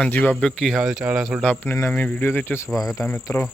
ਹਾਂਜੀ ਬਾਬਿਓ ਕੀ ਹਾਲ ਚਾਲ ਹੈ ਤੁਹਾਡਾ ਆਪਣੀ ਨਵੀਂ ਵੀਡੀਓ ਦੇ ਵਿੱਚ ਸਵਾਗਤ ਹੈ ਮਿੱਤਰੋ।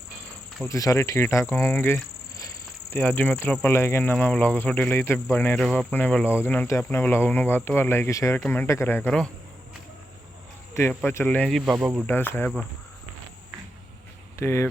ਹੋ ਤੁਸੀਂ ਸਾਰੇ ਠੀਕ ਠਾਕ ਹੋਵੋਗੇ? ਤੇ ਅੱਜ ਮਿੱਤਰੋ ਆਪਾਂ ਲੈ ਕੇ ਨਵਾਂ ਵਲੌਗ ਤੁਹਾਡੇ ਲਈ ਤੇ ਬਣੇ ਰਹੋ ਆਪਣੇ ਵਲੌਗ ਦੇ ਨਾਲ ਤੇ ਆਪਣੇ ਵਲੌਗ ਨੂੰ ਵੱਧ ਤੋਂ ਵੱਧ ਲਾਈਕ ਸ਼ੇਅਰ ਕਮੈਂਟ ਕਰਿਆ ਕਰੋ। ਤੇ ਆਪਾਂ ਚੱਲੇ ਹਾਂ ਜੀ ਬਾਬਾ ਬੁੱਢਾ ਸਾਹਿਬ। ਤੇ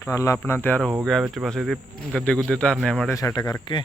ਟਰਾਲਾ ਆਪਣਾ ਤਿਆਰ ਹੋ ਗਿਆ ਵਿੱਚ, ਬਸ ਇਹਦੇ ਗੱਦੇ ਗੁੱਦੇ ਧਰਨੇ ਆ ਮਾੜੇ ਸੈੱਟ ਕਰਕੇ।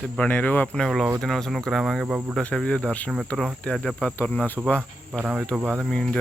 ਤੇ ਬਣੇ ਰਹੋ ਆਪਣੇ ਵਲੌਗ ਦੇ ਨਾਲ, ਤੁਹਾਨੂੰ ਕਰਾਵਾਂਗੇ ਬਾਬਾ ਬੁੱਢਾ ਸਾਹਿਬ ਜੀ ਦੇ ਦਰਸ਼ਨ ਮਿੱਤਰੋ। ਤੇ ਅੱਜ ਆਪਾਂ ਤੁਰਨਾ ਸਵੇਰ 12 ਵਜੇ ਤੋਂ ਬਾਅਦ ਮੀਨਜ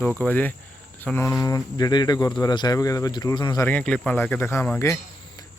2 ਵਜੇ। ਤੇ ਤੁਹਾਨੂੰ ਹੁਣ ਜਿਹੜੇ ਜਿਹੜੇ ਗੁਰਦੁਆਰਾ ਸਾਹਿਬ ਗਏ ਤਾਂ ਜ਼ਰੂਰ ਤੁਹਾਨੂੰ ਸਾਰੀਆਂ ਕਲਿੱਪਾਂ ਲਾ ਕੇ ਦਿਖਾਵਾਂਗੇ।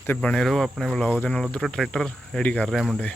ਤੇ ਬਣੇ ਰਹੋ ਆਪਣੇ ਵਲੌਗ ਦੇ ਨਾਲ, ਉਧਰ ਟਰੈਕਟਰ ਰੈਡੀ ਕਰ ਰਿਹਾ ਮੁੰਡੇ।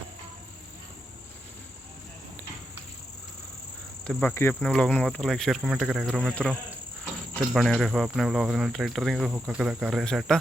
ਤੇ ਬਾਕੀ ਆਪਣੇ ਵਲੌਗ ਨੂੰ ਵੱਧ ਲਾਈਕ ਸ਼ੇਅਰ ਕਮੈਂਟ ਕਰਿਆ ਕਰੋ ਮਿੱਤਰੋ। ਤੇ ਬਣੇ ਰਹੋ ਆਪਣੇ ਵਲੌਗ ਦੇ ਨਾਲ, ਟਰੈਕਟਰ ਦੀ ਹੁੱਕਾ ਕਦਾ ਕਰ ਰਿਹਾ ਸੈੱਟ।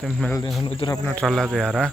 ਤੇ ਮਿਲਦੇ ਹਾਂ ਤੁਹਾਨੂੰ ਇੱਧਰ ਆਪਣਾ ਟਰਾਲਾ ਤਿਆਰ ਆ।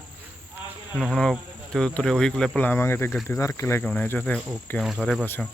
ਹੁਣ ਹੁਣ ਤੇ ਉਤਰੇ ਉਹੀ ਕਲਿੱਪ ਲਾਵਾਂਗੇ ਤੇ ਗੱਦੇ ਧਰ ਕੇ ਲੈ ਕੇ ਆਉਣੇ ਚ ਤੇ ਓਕੇ ਆਉਂ ਸਾਰੇ ਪਾਸਿਓਂ।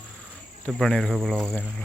ਤੇ ਬਣੇ ਰਹੋ ਬਲੌਗ ਦੇ ਨਾਲ।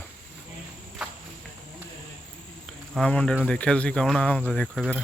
ਆ ਮੁੰਡੇ ਨੂੰ ਦੇਖਿਆ ਤੁਸੀਂ ਕੌਣ ਆ? ਹੁੰਦਾ ਦੇਖੋ ਇੱਧਰ।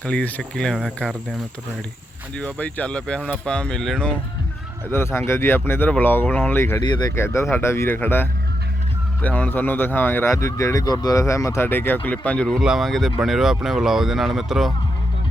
ਕਲੀਸ ਚੱਕੀ ਲਿਆਉਂਦਾ ਕਰਦੇ ਆ ਮਿੱਤਰ ਰੈਡੀ ਹਾਂਜੀ ਬਾਬਾ ਜੀ, ਚੱਲ ਪਿਆ ਹੁਣ ਆਪਾਂ ਮੇਲੇ ਨੂੰ। ਇੱਧਰ ਸੰਗਤ ਜੀ ਆਪਣੇ ਇੱਧਰ ਵਲੌਗ ਬਣਾਉਣ ਲਈ ਖੜੀ ਹੈ ਤੇ ਇੱਕ ਇੱਧਰ ਸਾਡਾ ਵੀਰ ਖੜਾ। ਹੈ ਤੇ ਹੁਣ ਤੁਹਾਨੂੰ ਦਿਖਾਵਾਂਗੇ ਰਾਜ ਜਿਹੜੇ ਗੁਰਦੁਆਰਾ ਸਾਹਿਬ ਮੱਥਾ ਟੇਕਿਆ ਕਲਿੱਪਾਂ ਜ਼ਰੂਰ ਲਾਵਾਂਗੇ ਤੇ ਬਣੇ ਰਹੋ ਆਪਣੇ ਵਲੌਗ ਦੇ ਨਾਲ ਮਿੱਤਰੋ।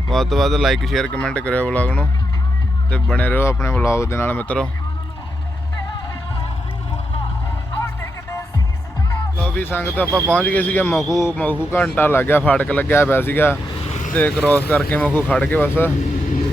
ਵੱਧ ਤੋਂ ਵੱਧ ਲਾਈਕ ਸ਼ੇਅਰ ਕਮੈਂਟ ਕਰਿਓ ਵਲੌਗ ਨੂੰ ਤੇ ਬਣੇ ਰਹੋ ਆਪਣੇ ਵਲੌਗ ਦੇ ਨਾਲ ਮਿੱਤਰੋ। ਲੋ ਵੀ ਸੰਗਤ, ਆਪਾਂ ਪਹੁੰਚ ਗਏ ਸੀਗੇ ਮਖੂ ਮਖੂ ਘੰਟਾ ਲੱਗ ਗਿਆ, ਫਾਟਕ ਲੱਗਿਆ ਪਿਆ ਸੀਗਾ ਤੇ ਕ੍ਰੋਸ ਕਰਕੇ ਮਖੂ ਖੜ ਕੇ ਬਸ।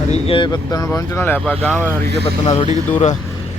ਹਰੀਕੇ ਪੱਤਨ ਪਹੁੰਚਣ ਵਾਲੇ ਆਪਾਂ ਗਾਂ ਹਰੀਕੇ ਪੱਤਨ ਨਾਲ ਥੋੜੀ ਕਿ ਦੂਰ। ਆ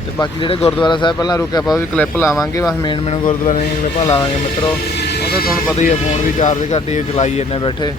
ਤੇ ਬਾਕੀ ਜਿਹੜੇ ਗੁਰਦੁਆਰਾ ਸਾਹਿਬ ਪਹਿਲਾਂ ਰੁਕਿਆ ਆਪਾਂ ਵੀ ਕਲਿੱਪ ਲਾਵਾਂਗੇ, ਬਸ ਮੇਨ ਮੇਨ ਗੁਰਦੁਆਰੇ ਦੀਆਂ ਕਲਿੱਪਾਂ ਲਾਵਾਂਗੇ ਮਿੱਤਰੋ। ਉਹ ਤਾਂ ਤੁਹਾਨੂੰ ਪਤਾ ਹੀ ਹੈ ਫੋਨ ਵੀ ਚਾਰਜ ਘੱਟ ਹੀ ਚਲਾਈ ਜੰਨੇ ਬੈਠੇ।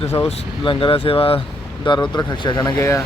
ਤੇ ਸੋ ਲੰਗਰ ਦਾ ਸੇਵਾ ਦਰ ਉਧਰ ਖਰਚਾ ਕਰਨ ਗਏ ਆ।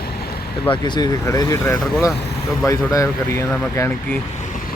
ਤੇ ਬਾਕੀ ਅਸੀਂ ਇੱਥੇ ਖੜੇ ਸੀ ਟਰੈਕਟਰ ਕੋਲ, ਤੇ ਬਾਈ ਥੋੜਾ ਜਿਹਾ ਕਰੀ ਜਾਂਦਾ ਮਕੈਨਿਕ ਮਕੈਨਿਕੀ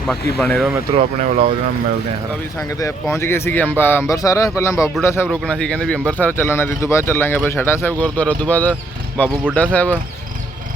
ਬਾਕੀ ਬਣੇ ਰਹੋ ਮਿੱਤਰੋ, ਆਪਣੇ ਵਲੌਗ ਦੇ ਨਾਲ ਮਿਲਦੇ ਆ। ਹਰ ਵੀ ਸੰਗਤ ਪਹੁੰਚ ਗਏ ਸੀਗੇ ਅੰਬਾ ਅੰਮ੍ਰਿਤਸਰ ਪਹਿਲਾਂ ਬਾਬੂ ਬੁੱਢਾ ਸਾਹਿਬ ਰੁਕਣਾ ਸੀ, ਕਹਿੰਦੇ ਵੀ ਅੰਮ੍ਰਿਤਸਰ ਚੱਲਣਾ ਤੇ ਤੋਂ ਬਾਅਦ ਚੱਲਾਂਗੇ ਆਪਾਂ ਛੜਾ ਸਾਹਿਬ ਗੁਰਦੁਆਰਾ, ਉਸ ਤੋਂ ਬਾਅਦ ਬਾਬੂ ਬੁੱਢਾ ਸਾਹਿਬ।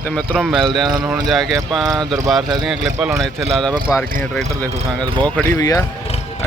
ਤੇ ਮਿੱਤਰੋ ਮਿਲਦੇ ਆ ਸਾਨੂੰ ਹੁਣ ਜਾ ਕੇ ਆਪਾਂ ਦਰਬਾਰ ਸਾਹਿਬ ਦੀਆਂ ਕਲਿੱਪਾਂ ਲਾਉਣੇ। ਇੱਥੇ ਲਾਦਾ ਵਾ ਪਾਰਕਿੰਗ ਟਰੈਕਟਰ, ਦੇਖੋ ਸੰਗਤ ਬਹੁਤ ਖੜੀ ਹੋਈ ਆ।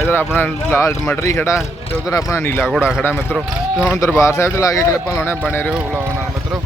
ਇਧਰ ਆਪਣਾ ਲਾਲ ਟਮਾਟਰੀ ਖੜਾ ਤੇ ਉਧਰ ਆਪਣਾ ਨੀਲਾ ਘੋੜਾ ਖੜਾ ਮਿੱਤਰੋ। ਤੇ ਹੁਣ ਦਰਬਾਰ ਸਾਹਿਬ 'ਚ ਲਾ ਕੇ ਕਲਿੱਪਾਂ ਲਾਉਣੇ ਬਣੇ ਰਹੋ ਵਲੌਗ ਨਾਲ ਮਿੱਤਰੋ।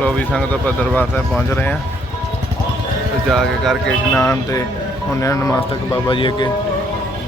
ਲੋ ਵੀ ਸੰਗਤ ਆਪਾਂ ਦਰਬਾਰ ਸਾਹਿਬ ਪਹੁੰਚ ਰਹੇ ਆ ਤੇ ਜਾ ਕੇ ਕਰਕੇ ਇਸ਼ਨਾਨ ਤੇ ਹੁੰਨੇ ਆ, ਨਮਸਤਕ ਬਾਬਾ ਜੀ ਅੱਗੇ।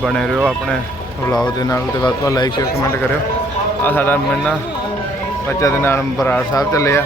ਬਣੇ ਰਹੋ ਆਪਣੇ ਵਲੌਗ ਦੇ ਨਾਲ ਤੇ ਵੱਧ ਤੋਂ ਲਾਈਕ ਸ਼ੇਅਰ ਕਮੈਂਟ ਕਰਿਓ। ਆ ਸਾਡਾ ਮਿਲਣਾ ਬੱਚਾ ਦੇ ਨਾਲ ਬਰਾੜ ਸਾਹਿਬ ਚੱਲੇ ਆ।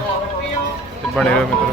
ਤੇ ਬਣੇ ਰਹੋ ਮਿੱਤਰੋ।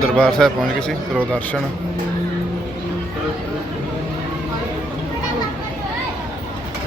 ਦਰਬਾਰ ਸਾਹਿਬ ਪਹੁੰਚ ਗਏ ਸੀ ਕਰੋ ਦਰਸ਼ਨ।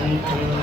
ਲੋ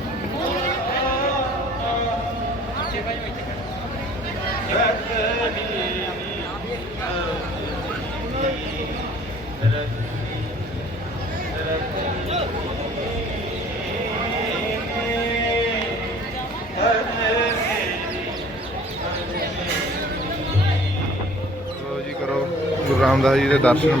ਗੁਰੂ ਰਾਮਦਾਸ ਜੀ ਦੇ ਦਰਸ਼ਨ।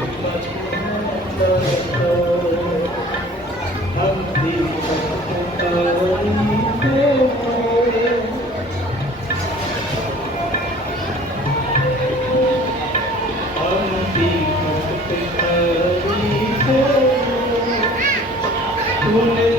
ਸੰਗਤ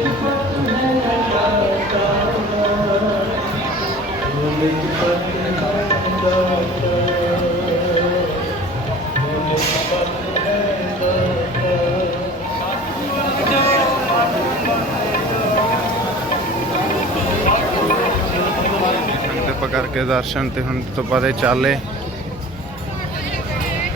ਕਰਕੇ ਦਰਸ਼ਨ ਤੇ ਹੁਣ ਤੋਂ ਬਾਅਦ ਇਹ ਚੱਲੇ।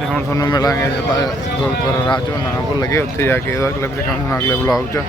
ਤੇ ਹੁਣ ਤੁਹਾਨੂੰ ਮਿਲਾਂਗੇ ਜੇ ਗੁਰਦੁਆਰਾ ਰਾਜੋ ਨਾ ਭੁੱਲ ਗਏ, ਉੱਥੇ ਜਾ ਕੇ ਇਹਦਾ ਕਲਿੱਪ ਦਿਖਾਉਣ ਅਗਲੇ ਵਲੌਗ 'ਚ।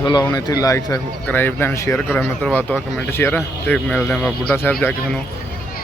ਵਲੌਗ ਨੂੰ ਇੱਥੇ ਲਾਈਕ ਸਬਸਕ੍ਰਾਈਬ ਤੇ ਸ਼ੇਅਰ ਕਰੋ ਮਿੱਤਰੋ, ਵੱਧ ਤੋਂ ਵੱਧ ਕਮੈਂਟ ਸ਼ੇਅਰ ਤੇ ਮਿਲਦੇ ਹਾਂ ਬਾਬਾ ਬੁੱਢਾ ਸਾਹਿਬ ਜਾ ਕੇ ਤੁਹਾਨੂੰ।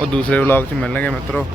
ਉਹ ਦੂਸਰੇ ਵਲੌਗ 'ਚ ਮਿਲਣਗੇ ਮਿੱਤਰੋ।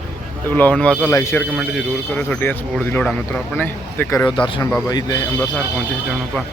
ਤੇ ਵਲੌਗ ਨੂੰ ਵੱਧ ਤੋਂ ਲਾਈਕ ਸ਼ੇਅਰ ਕਮੈਂਟ ਜ਼ਰੂਰ ਕਰੋ ਤੁਹਾਡੀ ਸਪੋਰਟ ਦੀ ਲੋੜ ਆ ਮਿੱਤਰੋ ਆਪਣੇ। ਤੇ ਕਰਿਓ ਦਰਸ਼ਨ ਬਾਬਾ ਜੀ ਦੇ ਅੰਮ੍ਰਿਤਸਰ ਪਹੁੰਚੇ ਸੀ ਹੁਣ ਆਪਾਂ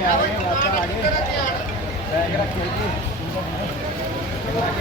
ਸਾਹਮਣੇ ਆ ਰਹੇ ਆ ਵਾਪਸ ਆ ਗਏ ਬੈਗ ਰੱਖ ਲਈ ਜੀ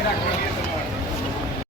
ਰੱਖ। ਲਈ